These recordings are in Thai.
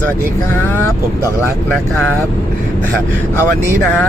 สวัสดีครับ ผมดอกรักนะครับ เอาวันนี้นะฮะ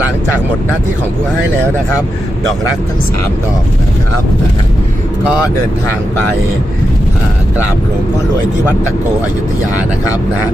หลังจากหมดหน้าที่ของผู้ให้แล้วนะครับ ดอกรักทั้ง 3 ดอกนะครับนะฮะก็เดินทางไปกราบหลวงพ่อรวยที่วัดตะโกอยุธยานะครับนะฮะ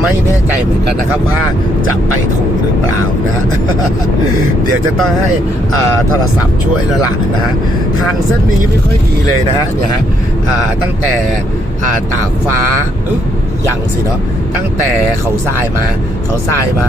ไม่แน่ใจเหมือนกันนะครับว่าจะไปถูกหรือเปล่านะฮะเดี๋ยวจะต้องให้โทรศัพท์ช่วยล้วล่ะนะฮะทางเส้นนี้ไม่ค่อยดีเลยนะฮะเนี่ยฮะตั้งแต่ตากฟ้า ยังสิเนาะตั้งแต่เขาทรายมา เขาทรายมา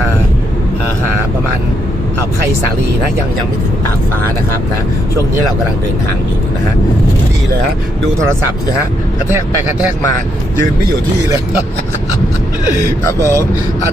าหาประมาณอ่าไพศาลีนะยังยังไม่ถึงตากฟ้านะครับนะช่วงนี้เรากำลังเดินทางอยู่นะฮะดีเลยฮะดูโทรศัพท์สิฮะกระแทกไปกระแทกมา ยืนไม่อยู่ที่เลย ครับผม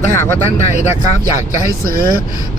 ถ้าหากว่าท่านใดนะครับ อยากจะให้ซื้อ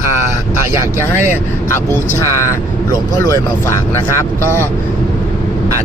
อ่าอยากจะให้อาบูชาหลวงพ่อรวยมาฝากนะครับ ก็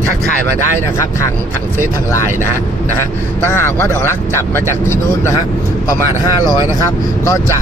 ทักทายมาได้นะครับ ทางทางเฟซทางไลน์นะฮะนะฮะถ้าหากว่าดอกรักจับมาจากที่นู่นนะฮะประมาณ 500 นะครับ ก็จะ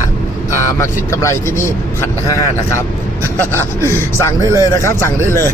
มาคิดกำไรที่นี่พันห้านะครับสั่งได้เลยนะครับ สั่งได้เลย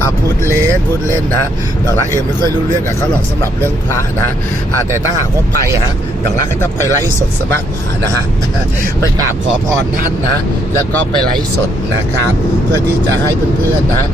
อ่าพูดเล่นพูดเล่นนะดอกรักเองไม่ค่อยรู้เรื่องกับเขาหรอกสำหรับเรื่องพระนะอ่าแต่ถ้าหากว่าไปฮะดอกรักก็จะไปไลฟ์สดซะมากกว่านะฮะไปกราบขอพรท่านนะ แล้วก็ไปไลฟ์สดนะครับ เพื่อที่จะให้เพื่อนๆนะ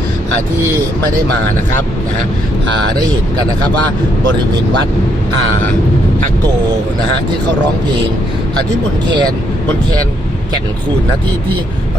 ที่ไม่ได้มานะครับนะฮะได้เห็นกันนะครับว่าบริเวณวัดอ่าตะโกนะฮะที่เขาร้องเพลงที่มนแคนมนแคน ก่นคูณนะที่ที่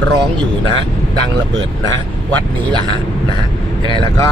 ร้องอยู่นะ ดังระเบิดนะ วัดนี้แหละฮะนะฮะยังไงแล้วก็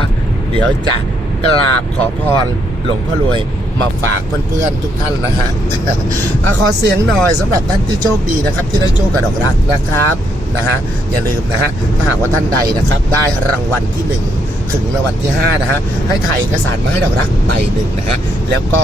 เดี๋ยวจะกราบขอพรหลวงพ่อรวยมาฝากเพื่อนๆทุกท่านนะฮะขอเสียงหน่อยสำหรับท่านที่โชคดีนะครับ ที่ได้โชคกับดอกรักนะครับนะฮะอย่าลืมนะฮะถ้าหากว่าท่านใดนะครับ ได้รางวัลที่หนึ่งถึงรางวัลที่ห้านะฮะให้ถ่ายเอกสารมาให้ดอกรักใบหนึ่งนะฮะแล้วก็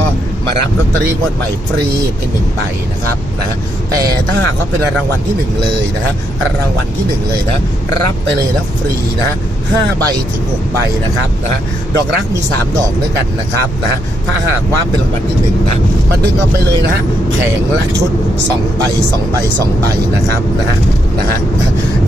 มารับลอตเตอรี่งวดใหม่ฟรีเป็นหนึ่งใบนะครับนะแต่ถ้าหากว่าเป็นรางวัลที่หนึ่งเลยนะฮะรางวัลที่หนึ่งเลยนะ รับไปเลยนะฟรีนะห้าใบถึงหกใบนะครับนะดอกรักมีสามดอกด้วยกันนะครับนะถ้าหากว่าเป็นรางวัลที่หนึ่งนะมาดึงเอาไปเลยนะฮะแผงละชุดสองใบสองใบสองใบนะครับนะฮะนะฮะ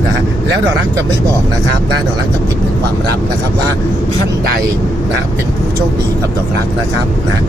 นะฮะแล้วดอกรักจะไม่บอกนะครับนะดอกรักจะปิดเป็นความลับนะครับว่าท่านใดนะเป็นผู้โชคดีกับดอกรักนะครับนะ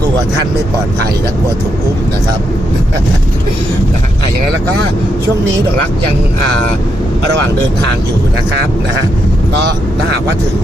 กลัวท่านไม่ปลอดภัยและกลัวถูกอุ้มนะครับนะอะอย่างนั้นแล้วก็ช่วงนี้ดอกรักยังอ่าระหว่างเดินทางอยู่นะครับนะฮะก็ถ้าหากว่าถึง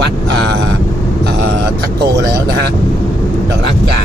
วัดอ่าอ่าตะโกแล้วนะฮะดอกรักจะ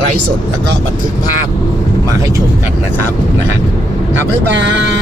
ไลฟ์สดแล้วก็บันทึกภาพมาให้ชมกันนะครับนะฮะอะบ๊ายบาย